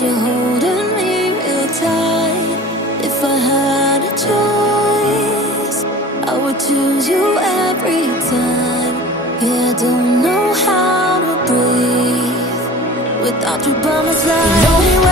You're holding me real tight. If I had a choice I would choose you every time. Yeah, I don't know how to breathe Without you by my side.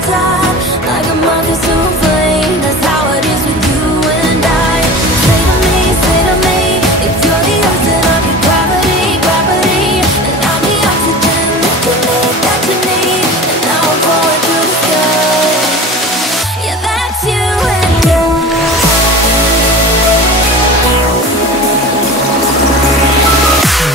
time